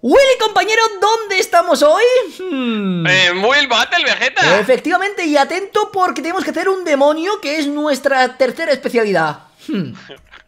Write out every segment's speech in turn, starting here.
Willy, compañero, ¿dónde estamos hoy? Hmm. En Will Battle, Vegeta. Efectivamente, y atento porque tenemos que hacer un demonio que es nuestra tercera especialidad. Hmm.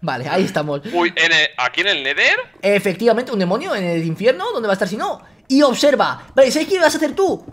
Vale, ahí estamos. Uy, ¿en el- ¿aquí en el Nether? Efectivamente, un demonio en el infierno, ¿dónde va a estar si no? Y observa, vale, ¿sabes qué vas a hacer tú?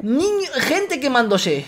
Niño, gente quemándose,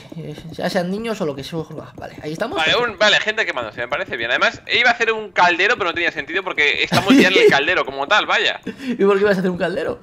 ya sean niños o lo que sea. Vale, ahí estamos. Vale, un- vale, gente quemándose, me parece bien. Además, iba a hacer un caldero, pero no tenía sentido porque estamos ya en el caldero como tal, vaya. ¿Y por qué vas a hacer un caldero?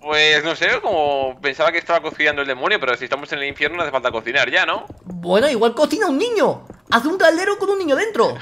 Pues no sé, como pensaba que estaba cocinando el demonio, pero si estamos en el infierno no hace falta cocinar ya, ¿no? Bueno, igual cocina un niño. Hace un caldero con un niño dentro.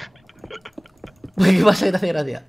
¿Qué pasa que te hace gracia?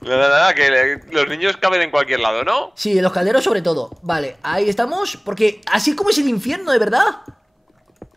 Nada, nada, que le- los niños caben en cualquier lado, ¿no? Sí, en los calderos sobre todo. Vale, ahí estamos. Porque así como es el infierno, de verdad.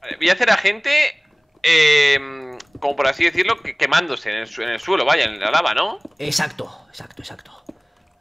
Vale, voy a hacer a gente, eh, como por así decirlo, que- quemándose en el, su- en el suelo, vaya, en la lava, ¿no? Exacto, exacto, exacto.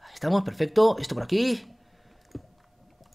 Ahí estamos, perfecto. Esto por aquí.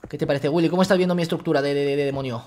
¿Qué te parece, Willy? ¿Cómo estás viendo mi estructura de, de- de demonio?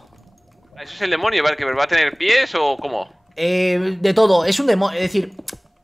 ¿Eso es el demonio, ¿vale? ¿Que va a tener pies o cómo? Eh, de todo, es un demonio. Es decir,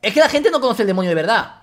es que la gente no conoce el demonio de verdad.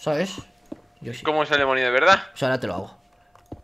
¿Sabes? Yo sí. ¿Cómo es el demonio de verdad? O sea, ahora te lo hago.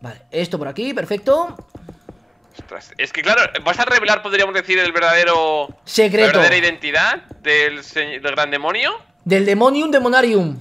Vale, esto por aquí, perfecto. Ostras, es que claro, vas a revelar, podríamos decir, el verdadero... Secreto. La verdadera identidad del, gran demonio. Del demonium demonarium.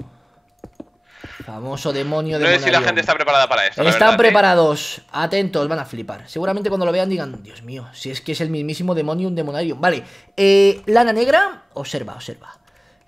Famoso demonio No sé si la gente está preparada para esto. Están verdad, ¿eh? preparados. Atentos, van a flipar. Seguramente cuando lo vean digan, Dios mío, si es que es el mismísimo demonium demonarium. Vale, eh, lana negra, observa, observa.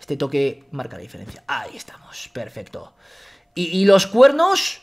Este toque marca la diferencia. Ahí estamos, perfecto. Y, y los cuernos...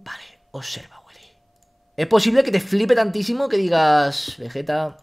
Vale, observa, Willy. Es posible que te flipe tantísimo que digas, Vegeta...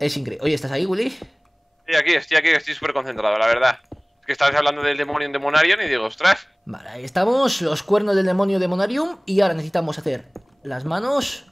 Es increíble. Oye, ¿estás ahí, Willy? Sí, aquí, estoy aquí, estoy súper concentrado, la verdad. Es que estabas hablando del demonio en Demonarion y digo, ostras. Vale, ahí estamos, los cuernos del demonio demonarium. Y ahora necesitamos hacer las manos.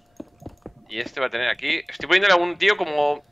Y este va a tener aquí... Estoy poniéndole a un tío como...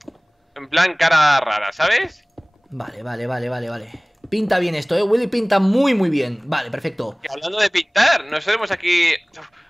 En plan cara rara, ¿sabes? Vale, vale, vale, vale, vale. Pinta bien esto, ¿eh? Willy pinta muy, muy bien. Vale, perfecto. Y hablando de pintar, no sabemos aquí...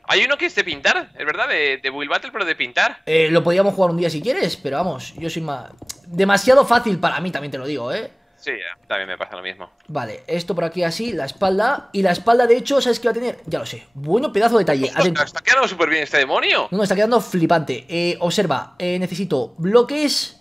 Hay uno que es de pintar, es verdad, de, de Will Battle, pero de pintar. Eh, lo podríamos jugar un día si quieres, pero vamos, yo soy más... Demasiado fácil para mí, también te lo digo, ¿eh? Sí, también me pasa lo mismo. Vale, esto por aquí así, la espalda. Y la espalda, de hecho, ¿sabes qué va a tener? Ya lo sé. Bueno, pedazo de detalle. Atento. Está quedando súper bien este demonio. No, no, está quedando flipante. Eh, observa, eh, necesito bloques.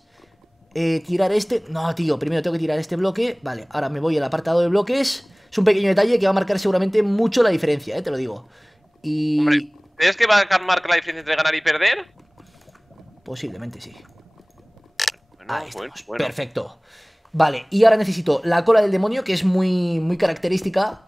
Eh, tirar este. No, tío, primero tengo que tirar este bloque. Vale, ahora me voy al apartado de bloques. Es un pequeño detalle que va a marcar seguramente mucho la diferencia, eh, te lo digo. Y. Hombre, ¿crees que va a marcar la diferencia entre ganar y perder? Posiblemente sí. Bueno, Ahí bueno, estamos. bueno. Perfecto. Vale, y ahora necesito la cola del demonio, que es muy, muy característica.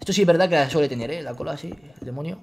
Esto sí es verdad que la suele tener, ¿eh? La cola, sí, el demonio.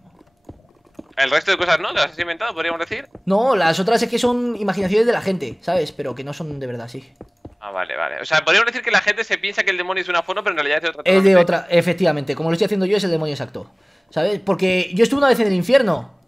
El resto de cosas no, ¿te las has inventado, podríamos decir? No, las otras es que son imaginaciones de la gente, ¿sabes? Pero que no son de verdad, sí. Ah, vale, vale. O sea, podríamos decir que la gente se piensa que el demonio es una forma, pero en realidad es de otra. Es de otra, efectivamente. Como lo estoy haciendo yo, es el demonio exacto. ¿Sabes? Porque yo estuve una vez en el infierno.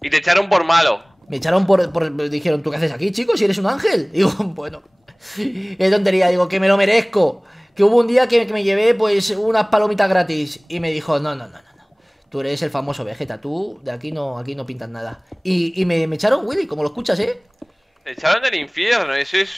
Y te echaron por malo. Me echaron por, por- Dijeron, ¿tú qué haces aquí, chicos? Si eres un ángel. Digo, bueno. Es tontería, digo, que me lo merezco. Que hubo un día que, que me llevé, pues, unas palomitas gratis. Y me dijo, no, no, no, no. Tú eres el famoso Vegeta. Tú de aquí no, aquí no pintas nada. Y, y me, me echaron, Willy, como lo escuchas, ¿eh? Te echaron del infierno, eso es.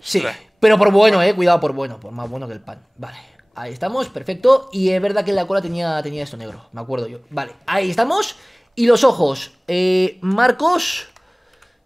Sí, pero por bueno, eh, cuidado por bueno, por más bueno que el pan. Vale, ahí estamos, perfecto. Y es verdad que en la cola tenía, tenía esto negro, me acuerdo yo. Vale, ahí estamos. Y los ojos, eh, Marcos.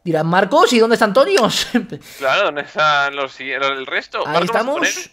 Dirán, Marcos, ¿y dónde está Antonios? Claro, ¿dónde están los, el resto? ahí Marcos, ¿vas a estamos.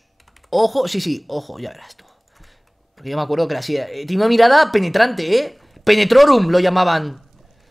Ojo, sí, sí, ojo, ya verás tú. Porque yo me acuerdo que era así. eh, tiene una mirada penetrante, ¿eh? Penetrorum lo llamaban.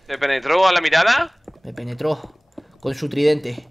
¿Te penetró a la mirada? Me penetró con su tridente.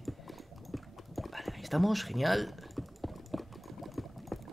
Vale, ahí estamos, genial.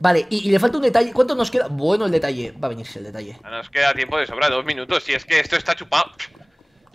Vale, y, y le falta un detalle. ¿Cuánto nos queda? Bueno, el detalle. Va a venirse el detalle. Nos queda tiempo de sobra, dos minutos. Si es que esto está chupado.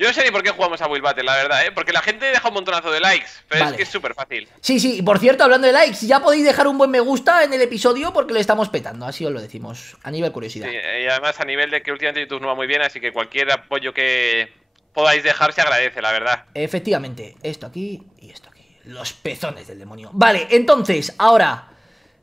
Yo no sé ni por qué jugamos a Will Battle, la verdad, ¿eh? Porque la gente deja un montonazo de likes, pero Vale. es que es súper fácil. Sí, sí, y por cierto, hablando de likes, ya podéis dejar un buen me gusta en el episodio porque le estamos petando. Así os lo decimos, a nivel curiosidad. Sí, y además a nivel de que últimamente YouTube no va muy bien, así que cualquier apoyo que podáis dejar se agradece, la verdad. Efectivamente, esto aquí y esto aquí. Los pezones del demonio. Vale, entonces, ahora.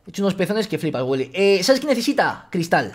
He hecho unos pezones que flipas, Willy. Eh, ¿Sabes qué necesita? Cristal.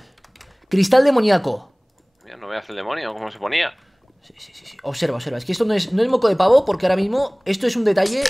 Cristal demoníaco. Mira, no veas el demonio, cómo se ponía. Sí, sí, sí, sí. Observa, observa. Es que esto no es, no es moco de pavo porque ahora mismo esto es un detalle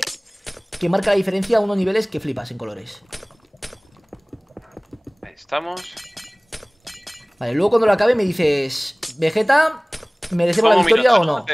que marca la diferencia a unos niveles que flipas en colores. Ahí estamos. Vale, luego cuando lo acabe me dices, Vegeta, ¿merecemos la victoria o no?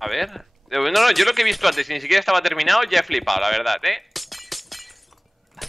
A ver. No, no, yo lo que he visto antes, ni siquiera estaba terminado, ya he flipado, la verdad, ¿eh?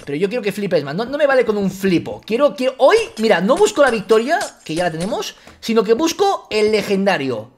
Pero yo quiero que flipes más, no, no me vale con un flipo Quiero, quiero, hoy, mira, no busco la victoria Que ya la tenemos, sino que busco el legendario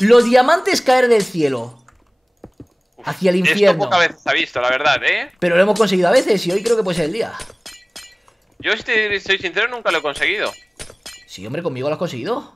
Los diamantes caer del cielo Uf, Hacia el Esto infierno pocas veces se ha visto, la verdad, ¿eh? Pero lo hemos conseguido a veces y hoy creo que puede ser el día Yo, si te soy sincero, nunca lo he conseguido. Sí, hombre, conmigo lo has conseguido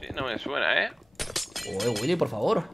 Sí, no me suena, ¿eh? Oye, Willy, por favor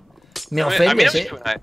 Me no ofendes, me eh suena, ¿eh?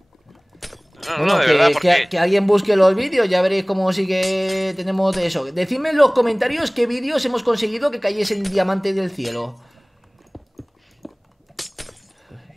No, no, no, de que, verdad, que- porque... que alguien busque los vídeos, ya veréis cómo sí que tenemos de eso. Decidme en los comentarios qué vídeos hemos conseguido que cayesen diamantes del cielo.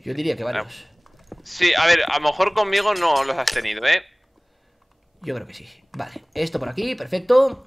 Yo diría que varios. Sí, a ver, a lo mejor conmigo no los has tenido, ¿eh? Yo creo que sí. Vale, esto por aquí, perfecto.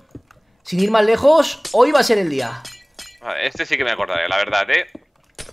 Sin ir más lejos, hoy va a ser el día. Vale, este sí que me acordaré, la verdad, ¿eh?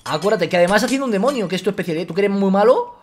Acuérdate que además haciendo un demonio, que es tu especialidad. ¿Tú que eres muy malo?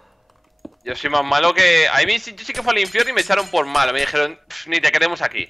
Yo soy más malo que... A mí sí- yo sí que fue al infierno y me echaron por malo. Me dijeron, "Pff, ni te queremos aquí.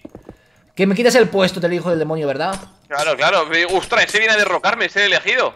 Que me quitas el puesto, te lo dijo del demonio, ¿verdad? Claro, claro. Ostras, ese viene a derrocarme, ese elegido.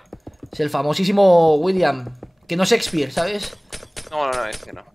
Es el famosísimo William. Que no Shakespeare, ¿sabes? No, no, no, es que no.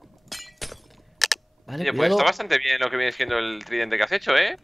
Vale, Oye, pues está bastante bien lo que viene siendo el tridente que has hecho, ¿eh?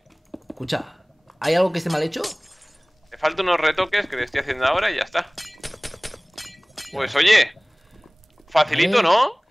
Escucha, ¿hay algo que esté mal hecho? Te faltan unos retoques que te estoy haciendo ahora y ya está. Pues oye, facilito. ¿no?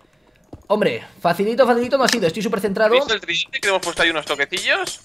Hombre, facilito, facilito no ha sido. Estoy súper ¿Has centrado. visto el tridente que hemos puesto ahí unos toquecillos?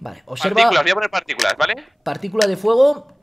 Vale, observa Partículas, voy a poner partículas, ¿vale? partícula de fuego.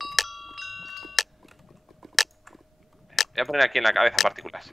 Voy a poner aquí en la cabeza partículas.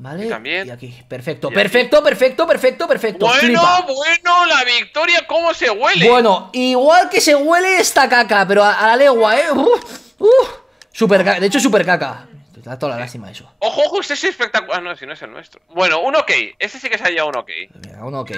Vale, Y también. y aquí. Perfecto, Y perfecto, perfecto, perfecto, perfecto. Bueno, Flipa. bueno, la victoria, ¿cómo se huele? Bueno, igual que se huele esta caca, pero a, a la legua, ¿eh? Uf, uf. Super caca, de hecho, super caca. Te da toda la lástima eso. Ojo, ojo, este es espectacular. Ah, no, si no es el nuestro. Bueno, un ok. Este sí que se ha un ok. Mira, un ok.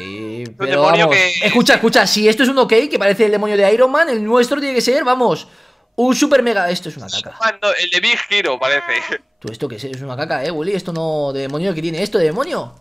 Pero vamos. que- Escucha, escucha, si esto es un ok, que parece el demonio de Iron Man, el nuestro tiene que ser, vamos. Un super mega. Esto es una caca. No, el de Big Hero, parece. ¿Tú esto qué es? Es una caca, eh, Willy. Esto no. ¿De demonio que tiene esto? ¿De demonio?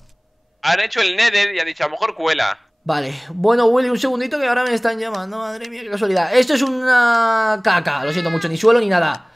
Han hecho el Nether y han dicho, a lo mejor cuela. Vale, bueno Willy, un segundito que ahora me están llamando, madre mía, qué casualidad Esto es una caca, lo siento mucho, ni suelo ni nada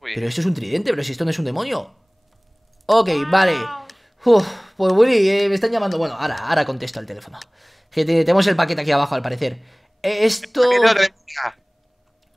Uy. Pero esto es un tridente, pero si esto no es un demonio Ok, vale Uf, pues Willy, eh, me están llamando Bueno, ahora, ahora contesto al teléfono Que te- tenemos el paquete aquí abajo al parecer Eh, Esto... Ah,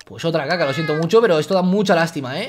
Pues otra caca, lo siento mucho, pero esto da mucha lástima, ¿eh?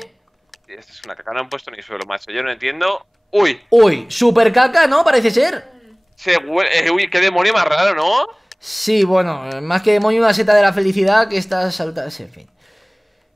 sí, Esto es una caca, no han puesto ni suelo, macho. Yo no entiendo. Uy, Uy, super caca, ¿no? Parece ser se huele. eh, uy, qué demonio más raro, ¿no? Sí, bueno, eh, más que demonio, una seta de la felicidad que está saltada. En fin.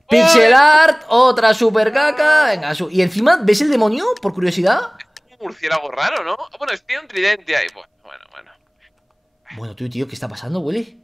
Pixel art, otra super caca. Venga, su- y encima, ¿ves el demonio? Por curiosidad. Un murciélago raro, ¿no? Bueno, es- tiene un tridente ahí. Bueno, bueno, bueno. Bueno, tú, tío, ¿qué está pasando, Willy?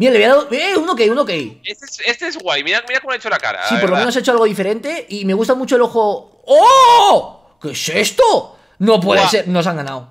Mira, le había dado. ¡Eh! Un ok, un ok. Este es, este es guay, mira, mira cómo ha hecho la cara. Sí, la por lo menos he hecho algo diferente y me gusta mucho el ojo. ¡Oh! ¿Qué es esto? No puede ser, nos han ganado.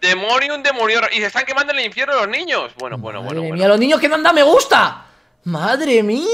Demonio, un demonio. Y se están quemando en el infierno los niños. Bueno, bueno, madre bueno. mía, bueno. los niños que no han dado me gusta. Madre mía,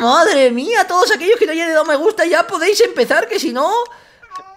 madre mía, todos aquellos que no hayan dado me gusta ya podéis empezar, que si no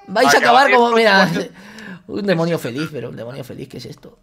vais a Acaba acabar como, mira, un demonio feliz, pero un demonio feliz, ¿qué es esto?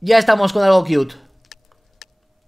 Ya estamos con algo cute.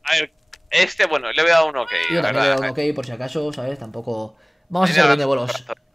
A ver, este, bueno, le voy a dar un ok. Yo también le he verdad. dado un ok, por si acaso, ¿sabes? Tampoco... Vamos a ser la- benévolos.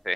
Sí.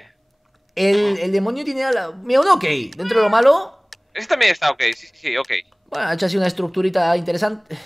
El, el demonio tiene... La... Mira, un ok. Dentro de lo malo, Este también está ok, sí, sí, ok. bueno, ha hecho así una estructurita interesante.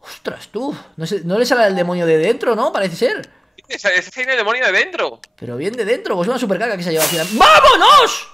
Ostras, tú. No, sé, no le sale al demonio de dentro, ¿no? Parece ser. Ese, tiene el demonio de dentro. Pero bien de dentro, pues una super caca que se ha llevado aquí. ¡Vámonos!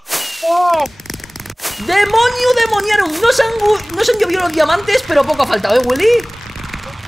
¡Demonio demoniarum! No se han, gu- no se han llovido los diamantes, pero poco ha faltado, ¿eh, Willy?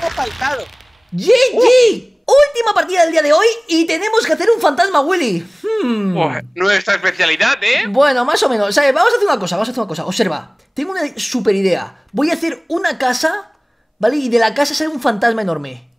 Faltado. ¡GG! Última partida del día de hoy y tenemos que hacer un fantasma, Willy. Hmm. Nuestra especialidad, ¿eh? Bueno, más o menos. ¿Sabes? Vamos a hacer una cosa, vamos a hacer una cosa. Observa, tengo una super idea. Voy a hacer una casa, ¿vale? Y de la casa sale un fantasma enorme.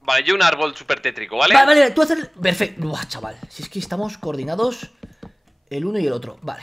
Vale, yo un árbol súper tétrico, ¿vale? Vale, vale, tú haces... Perfecto. Buah, chaval. Si es que estamos coordinados el uno y el otro. Vale.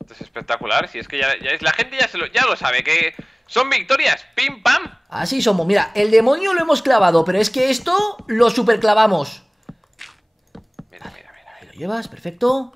Esto es espectacular, si es que ya, ya es, la gente ya, se lo, ya lo sabe, que son victorias, pim pam. Así somos. Mira, el demonio lo hemos clavado, pero es que esto lo superclavamos. Mira, mira, mira. Ahí lo llevas, perfecto.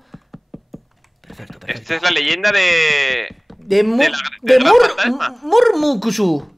Perfecto, perfecto. Esta es la leyenda de... De, de la- de gran Mur fantasma. Murmukusu.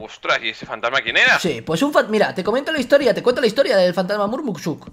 Ostras, ¿y ese fantasma quién era? Sí, pues un fan... Mira, te comento la historia, te cuento la historia del fantasma Murmuksuk.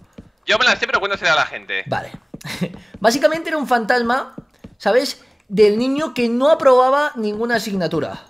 Yo me la sé, pero cuéntasela a la gente. Vale. Básicamente era un fantasma, ¿sabes? Del niño que no aprobaba ninguna asignatura.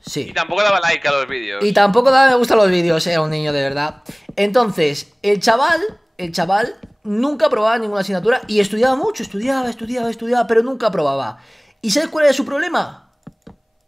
Sí. Y tampoco daba like a los vídeos. Y tampoco daba me gusta a los vídeos, era un niño de verdad. Entonces, el chaval, el chaval nunca aprobaba ninguna asignatura y estudiaba mucho, estudiaba, estudiaba, estudiaba, pero nunca aprobaba. ¿Y sabes cuál era su problema?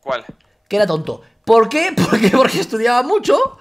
¿Cuál? Que era tonto. ¿Por qué? Porque, porque estudiaba mucho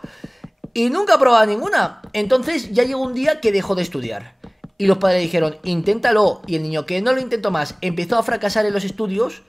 y nunca aprobaba ninguna. Entonces ya llegó un día que dejó de estudiar. Y los padres dijeron, inténtalo. Y el niño que no lo intentó más empezó a fracasar en los estudios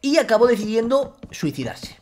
y acabó decidiendo suicidarse.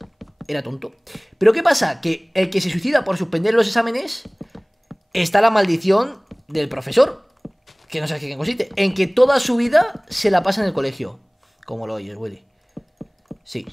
Era tonto. Pero ¿qué pasa? Que el que se suicida por suspender los exámenes está la maldición del profesor. Que no sabes qué consiste. En que toda su vida se la pasa en el colegio. Como lo oyes, Willy. Sí.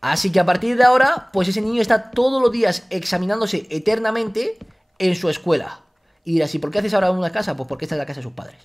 Así que a partir de ahora, pues ese niño está todos los días examinándose eternamente en su escuela. Y dirás, ¿y por qué haces ahora una casa? Pues porque esta es la casa de sus padres.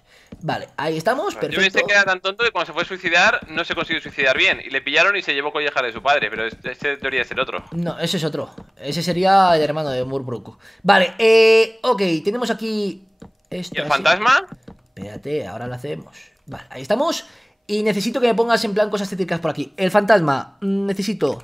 Vale, ahí estamos, Yo perfecto. pensé que era tan tonto que cuando se fue a suicidar no se consiguió suicidar bien. Y le pillaron y se llevó colleja de su padre, pero este, este debería ser otro. No, ese es otro. Ese sería el hermano de Murbruk. Vale, eh, ok, tenemos aquí... Esto ¿Y el así. fantasma? Espérate, ahora lo hacemos. Vale, ahí estamos. Y necesito que me pongas en plan cosas tétricas por aquí. El fantasma, mm, necesito.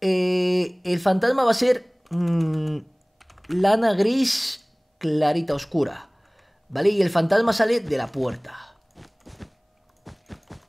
eh, el fantasma va a ser. mm, lana gris clarita oscura. ¿Vale? Y el fantasma sale de la puerta.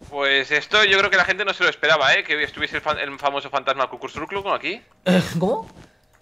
Pues esto yo creo que la gente no se lo esperaba, ¿eh? Que estuviese el, fan- el famoso fantasma Kukurstruklu aquí. ¿Cómo?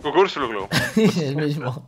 Kukurstruklu. el mismo.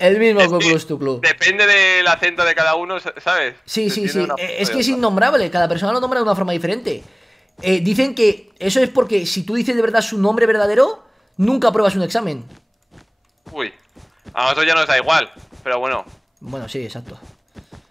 el mismo Es. Depende del acento de cada uno, ¿sabes? Sí, sí, sí. una Eh, Es que es innombrable. Cada persona lo nombra de una forma diferente. Eh, dicen que eso es porque si tú dices de verdad su nombre verdadero, nunca apruebas un examen. Uy. A nosotros ya nos da igual. Pero bueno. Bueno, sí, exacto.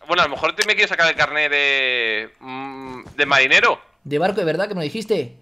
Bueno, a lo mejor te me quiero sacar el carnet de. mm, de marinero. De barco, de verdad que me lo dijiste.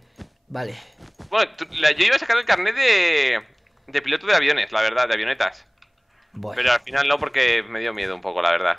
Vale. Bueno, tú- la- yo iba a sacar el carnet de. de piloto de aviones, la verdad, de avionetas. Bueno. Pero al final no, porque me dio miedo un poco, la verdad.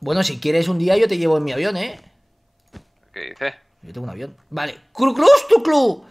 Bueno, si quieres un día yo te llevo en mi avión, ¿eh? ¿Qué dices? Yo tengo un avión. Vale. ¡Cruclustuklu!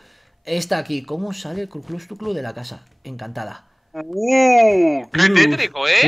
Está aquí. ¿Cómo sale el Cruclustuklu de la casa? Encantada. ¡Uh! ¡Qué tétrico, eh!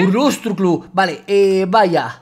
Vale, eh, vaya.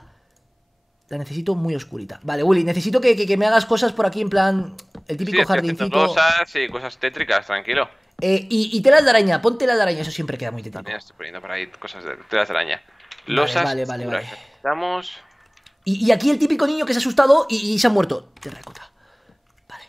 La necesito muy oscurita. Vale, Willy, necesito que, que- que me hagas cosas por aquí en plan. El típico jardincito. cosas y cosas tétricas, tranquilo. Eh, y, y telas de araña, ponte telas de araña, eso siempre queda muy tétrico. También estoy poniendo por ahí cosas de telas de araña. Losas. vale, vale, vale. Estamos. Y, y aquí el típico niño que se ha asustado y, y se ha muerto. Terracota. Vale.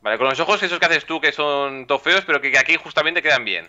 Vale, con los ojos esos que haces tú que son todos feos, pero que, que aquí justamente quedan bien.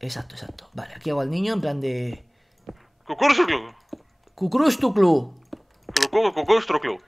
Exacto, exacto. Vale, aquí hago al niño en plan de. Kukurstruklu. Cucrustuklu. Kuku- Kukurstruklu.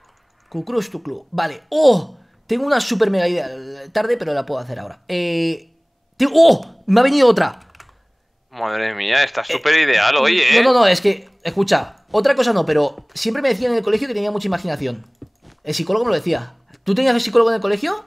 Cucrustuklu. Vale. ¡Oh! Tengo una super mega idea. Tarde, pero la puedo hacer ahora. Eh. ¡Oh! Me ha venido otra. Madre mía, está súper ideal eh. No, no, no, es que. Escucha. Otra cosa no, pero siempre me decían en el colegio que tenía mucha imaginación. El psicólogo me lo decía. ¿Tú tenías psicólogo en el colegio?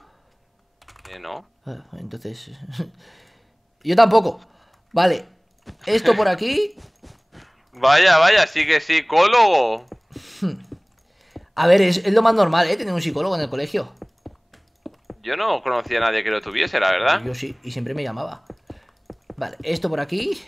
Eh, no. Ah, entonces. Yo tampoco. Vale. Esto por aquí. Vaya, vaya, sí que psicólogo. A ver, es, es lo más normal, ¿eh? Tener un psicólogo en el colegio. Yo no conocía a nadie que lo tuviese, la verdad. Yo sí, y siempre me llamaba. Vale, esto por aquí.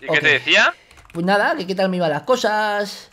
¿Y qué te decía? Pues nada, que qué tal me iban las cosas.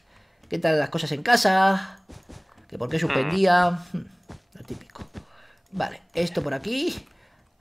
¿Qué tal las cosas en casa? Que por qué suspendía. Hmm, Lo típico. Vale, esto por aquí.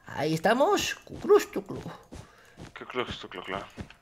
Ahí estamos. Cucrustuclu. Clu, clu, clu, clu, clu.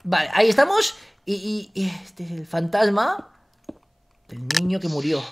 Vale, ahí estamos. Y, y- y este es el fantasma del niño que murió.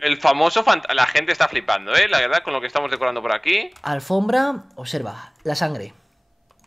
El famoso fant- La gente está flipando, ¿eh? La verdad, con lo que estamos decorando por aquí. Alfombra, observa, la sangre.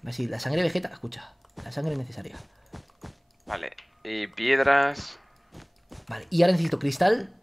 Así, la sangre vegeta, escucha. La sangre necesaria. Vale. Y piedras. Vale, y ahora necesito cristal.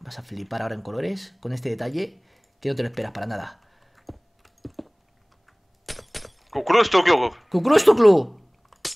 Vas a flipar ahora en colores con este detalle que no te lo esperas para nada. Kukurstruklu. ¡Cucrustuclu!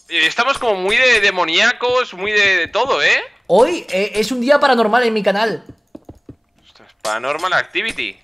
Y Estamos como muy de demoníacos, muy de, de todo, ¿eh? Hoy eh, es un día paranormal en mi canal. Ostras, Paranormal Activity.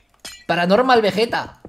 Paranormal Vegeta.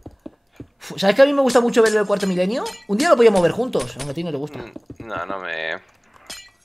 Uf, ¿Sabes que a mí me gusta mucho ver el cuarto milenio? Un día lo podíamos ver juntos, aunque a ti no te gusta. Mm, No, no me.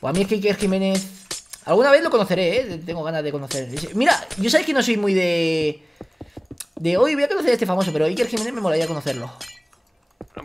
O a mí es que Iker Jiménez. Alguna vez lo conoceré, ¿eh? Tengo ganas de conocer. Mira, yo sabes que no soy muy de. De hoy voy a conocer a este famoso, pero Iker Jiménez me molaría conocerlo.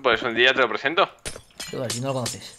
Pues un día te lo presento. Si no lo conoces.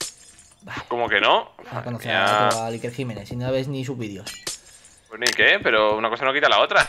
¿Cómo que no? A conocer Ya. a, a Iker Jiménez, si no ves ni sus vídeos. Pues ni qué, pero una cosa no quita la otra.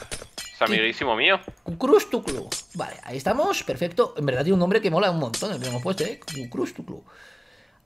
Es amiguísimo mío. Cucrus tu club. Vale, ahí estamos, perfecto. En verdad tiene un nombre que mola un montón el que hemos puesto, ¿eh? Cucrus tu club.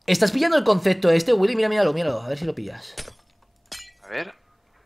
¿Estás pillando el concepto este, Willy? Mira, míralo, míralo, a ver si lo pillas. A ver.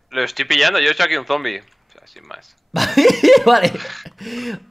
Lo estoy pillando, yo he hecho aquí un zombie. O sea, sin más. vale.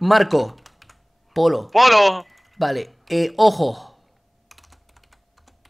Marco. Polo. ¡Polo! Vale. Eh, ojo.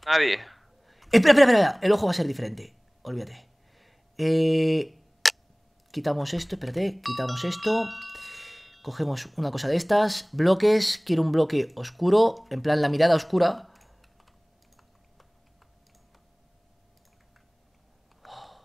Nadie. Espera, espera, espera. El ojo va a ser diferente. Olvídate. Eh, quitamos esto, espérate. Quitamos esto. Cogemos una cosa de estas. Bloques. Quiero un bloque oscuro. En plan, la mirada oscura.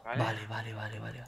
Vale. Vale, vale, vale, vale.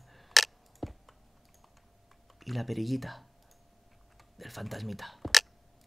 Y la perillita. Del fantasmita.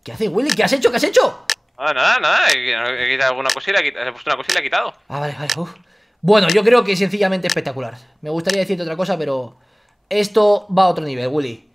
¿Qué hace, Willy? ¿Qué has hecho? ¿Qué has hecho? Ah, nada, nada. He, quitado alguna cosa y la he puesto una cosa y he quitado. Ah, vale, vale. uf. Bueno, yo creo que es sencillamente espectacular. Me gustaría decirte otra cosa, pero esto va a otro nivel, Willy.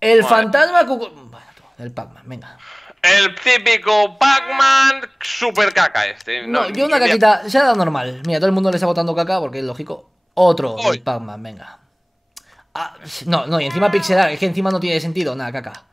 El Vale. fantasma cucu- Bueno, el Pac-Man, venga. El típico Pac-Man super caca este. No, yo una caquita, se ha dado normal. Mira, todo el mundo le está botando caca porque es lógico. Otro Pac-Man, venga. Ah, no, no, y encima pixelar, es que encima no tiene sentido, nada, caca.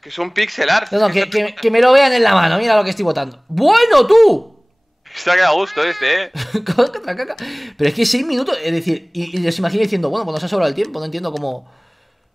Que es un pixel art. No, no, que, está- que- que me lo vean en la mano, mira lo que estoy votando. ¡Bueno, tú! Se ha quedado a gusto este, eh. Pero es que seis minutos, es decir, y, y les imagino diciendo, bueno, pues nos ha sobrado el tiempo, no entiendo cómo.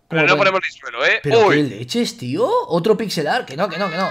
Pero no ponemos ni suelo, eh. Pero qué leches, tío. Otro pixelar, que no, que no, que no.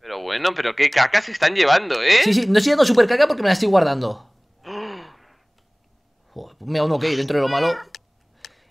Pero bueno, pero qué caca se están llevando, eh. Sí, sí, no estoy dando super caca porque me la estoy guardando. Joder, pues mira, un ok dentro de lo malo.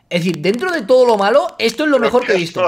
Es decir, dentro de todo lo malo, esto es lo mejor que he visto.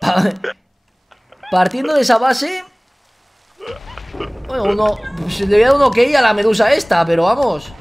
Pa- Partiendo de esa base. Bueno, uno. Pues le voy a dar un ok a la medusa esta, pero vamos.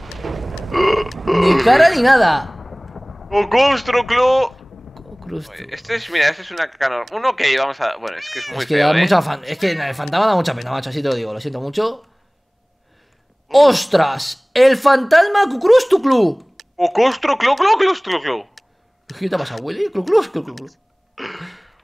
Ni cara ni nada. O Construclo. Este es, mira, este es una caca normal. Un ok, vamos a. Bueno, es que es muy Es que feo, da eh. mucha fan- Es que el fantasma da mucha pena, macho, así te lo digo, lo siento mucho. ¡Ostras! ¡El fantasma Cucrustuclu! O Construclo, clo, Construclo. ¿Qué te ha pasado, Willy? Clu, clu, clu, clu, clu.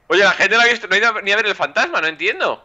Oye, la gente no ha visto, no ha ido ni a ver el fantasma, no entiendo.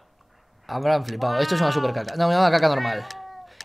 Habrán flipado. Esto es una super caca. No, una caca normal.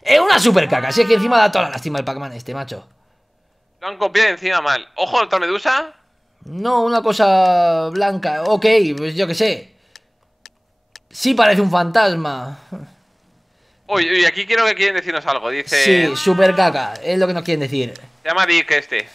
¡Es una super caca! Si es que encima da toda la lástima el Pac-Man este, macho. Lo han copiado encima mal. Ojo, otra medusa. No, una cosa blanca. Ok, pues yo qué sé. Sí parece un fantasma. Uy, uy, aquí quiero que quieren decirnos algo. Dice. Sí, super caca. Es lo que nos quieren decir. Se llama Dick este.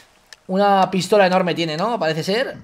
Una pistola enorme tiene, ¿no? Parece ser.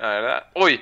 La verdad. Uy.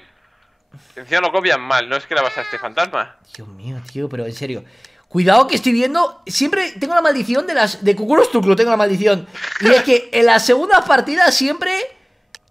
Encima lo copian mal, no es que la vas a este fantasma. Dios mío, tío, pero en serio. Cuidado que estoy viendo. Siempre tengo la maldición de las. De Cucurustuclu tengo la maldición. Y es que en las segundas partidas siempre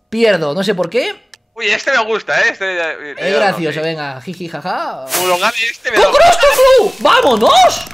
pierdo. No sé por qué. Uy, este me gusta, eh. Este, eh, Es gracioso, venga. Jiji, jaja. Urogami este. ¡Vámonos!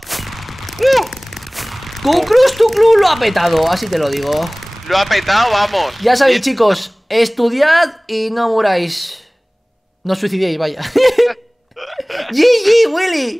Cucurustuclu lo ha petado, así te lo digo. Lo ha petado, vamos. Ya sabéis, chicos, estudiad y no muráis. No suicidéis, vaya. GG, Willy.